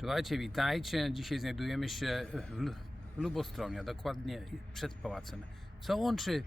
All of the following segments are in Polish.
Słuchajcie, witajcie. Dzisiaj znajdujemy się w Lu- w Lubostronie, dokładnie przed pałacem. Co łączy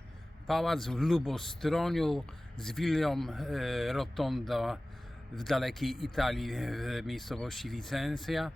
pałac w Lubostroniu z wilią e, Rotonda w dalekiej Italii, w miejscowości Vicenza, e,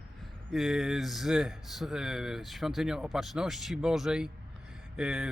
z, z e, świątynią Opatrzności Bożej e,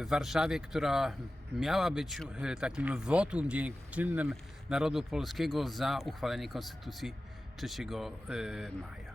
w Warszawie, która miała być e, takim wotum dziękczynnym narodu polskiego za uchwalenie Konstytucji 3 e, maja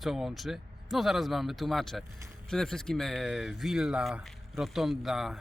co łączy? No zaraz Wam wytłumaczę. Przede wszystkim e, willa Rotonda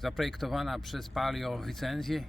zaprojektowana przez Palio Vicenzi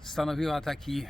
stanowiła taki,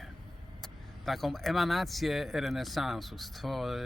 taką emanację renesansu. Stwo, e,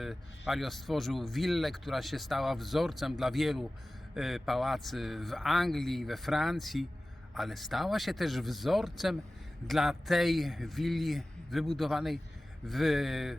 Palio stworzył willę, która się stała wzorcem dla wielu e, pałacy w Anglii, we Francji, ale stała się też wzorcem dla tej willi wybudowanej w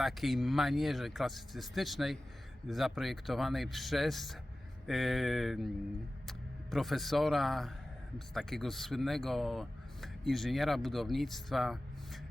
takiej manierze klasycystycznej, zaprojektowanej przez e, profesora, z takiego słynnego inżyniera budownictwa,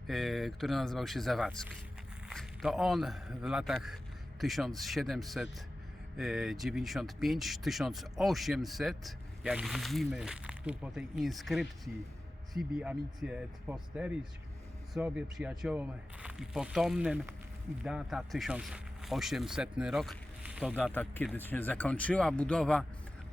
e, który nazywał się Zawadzki. To on w latach 1795-1800, jak widzimy tu po tej inskrypcji Sibi Amicie et Posteris, sobie przyjaciołom i potomnym i data 1800 rok to data, kiedy się zakończyła budowa,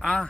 a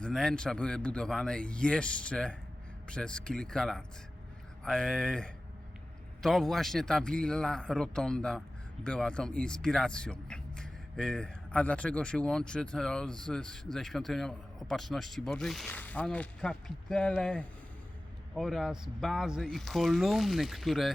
wnętrza były budowane jeszcze przez kilka lat. E, To właśnie ta Villa Rotonda była tą inspiracją. E, A dlaczego się łączy to z, ze świątynią Opatrzności Bożej? Ano kapitele oraz bazy i kolumny, które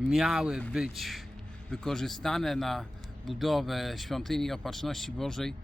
miały być wykorzystane na budowę świątyni Opatrzności Bożej,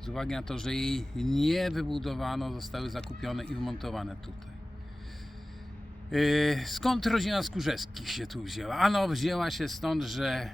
z uwagi na to, że jej nie wybudowano, zostały zakupione i wmontowane tutaj. Yy, Skąd rodzina Skórzeskich się tu wzięła? Ano, wzięła się stąd, że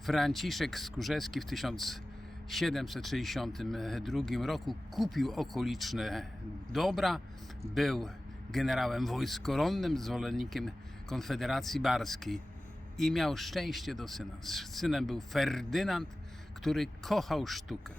Franciszek Skórzewski w 1762 roku kupił okoliczne dobra, był generałem wojsk koronnym, zwolennikiem Konfederacji Barskiej i miał szczęście do syna. Synem był Ferdynand, który kochał sztukę.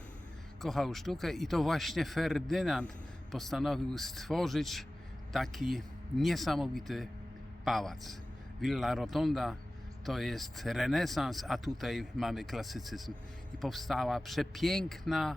Kochał sztukę i to właśnie Ferdynand postanowił stworzyć taki niesamowity pałac. Villa Rotonda to jest renesans, a tutaj mamy klasycyzm. I powstała przepiękna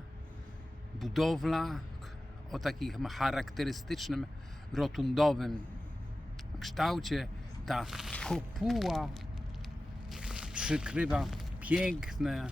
budowla o takim charakterystycznym rotundowym kształcie. Ta kopuła przykrywa piękne,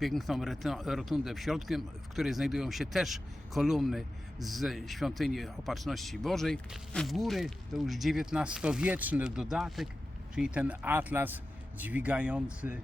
piękną rotundę w środku, w której znajdują się też kolumny z świątyni Opatrzności Bożej. U góry to już XIX-wieczny dodatek, czyli ten atlas dźwigający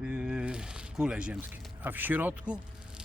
yy, kule ziemskie. A w środku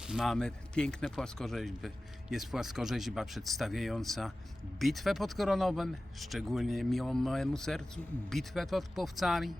mamy piękne płaskorzeźby. Jest płaskorzeźba przedstawiająca bitwę pod Koronowem, szczególnie miłą mojemu sercu, bitwę pod Płowcami,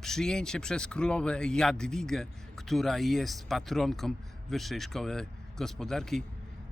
przyjęcie przez królowę Jadwigę, która jest patronką Wyższej Szkoły Gospodarki,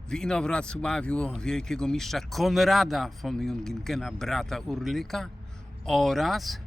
w Inowrocławiu wielkiego mistrza Konrada von Jungingena, brata Urlika oraz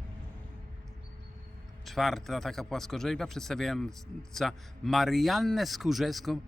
czwarta taka płaskorzeźba przedstawiająca Mariannę Skórzeską,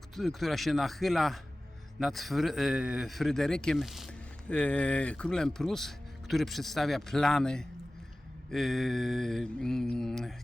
kt- która się nachyla nad Fry, e, Fryderykiem, e, królem Prus, który przedstawia plany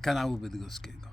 kanału bydgoskiego.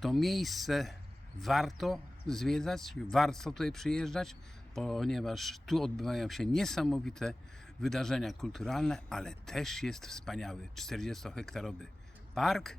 To miejsce warto zwiedzać, warto tutaj przyjeżdżać, ponieważ tu odbywają się niesamowite wydarzenia kulturalne, ale też jest wspaniały 40-hektarowy park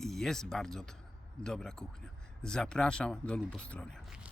i jest bardzo dobra kuchnia. Zapraszam do Lubostronia.